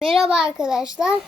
Merhaba arkadaşlar.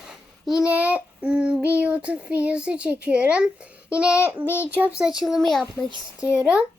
Yine mm, bir YouTube videosu çekiyorum. Yine bir çöp saçılımı yapmak istiyorum.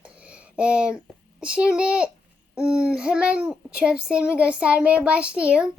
Şimdi mm, hemen çöplerimi göstermeye başlayayım.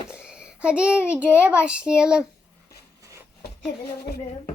Hadi videoya başlayalım. Hemen alıyorum.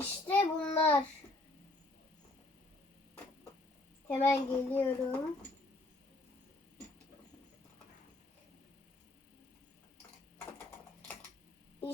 İşte bunlar. Hemen geliyorum.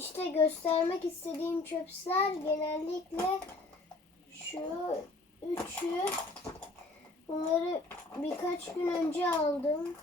İşte göstermek istediğim çöpsler genellikle şu üçü. Bunları birkaç gün önce aldım.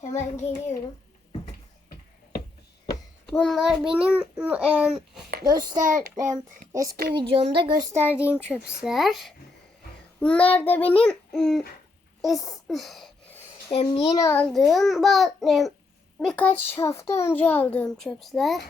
Hemen geliyorum. Bunlar benim e, göster e, eski videomda gösterdiğim çöpsler. Bunlar da benim es, yeni aldığım birkaç hafta önce aldığım çöpsler.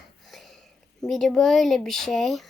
Biri böyle bir şey.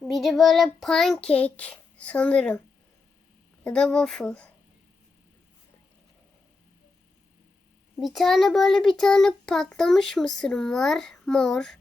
Biri böyle pancake sanırım. Ya da waffle. Bir tane böyle bir tane patlamış mısırım var. Mor.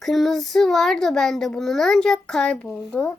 Kırmızısı vardı bende bunun ancak kayboldu.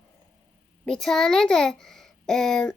Bir tane de e,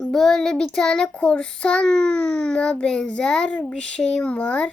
böyle bir tane korsana benzer bir şeyim var.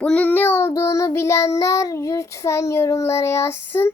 Bunun ne olduğunu bilenler lütfen yorumlara yazsın.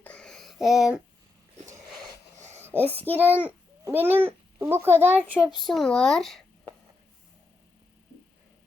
E, eskiden benim bu kadar çöpsüm var.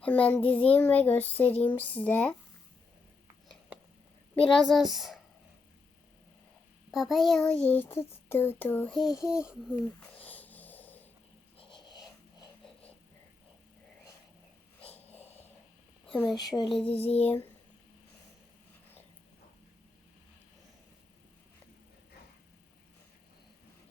Hemen dizeyim ve göstereyim size. Biraz az. Baba ya yeti tutu he he. Hemen şöyle dizeyim.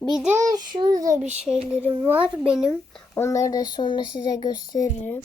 Bir de şurada bir şeylerim var benim. Onları da sonra size gösteririm.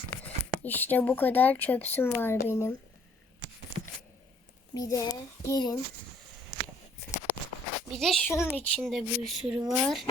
İşte bu kadar çöpsüm var benim. Bir de gelin. Bir de şunun içinde bir sürü var.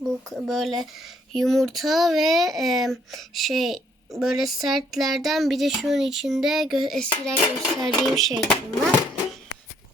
Bu böyle yumurta ve e, şey böyle sertlerden bir de şunun içinde gö- eskiden gösterdiğim şeylerim var.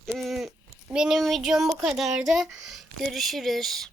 Hmm, Benim videom bu kadardı. Görüşürüz.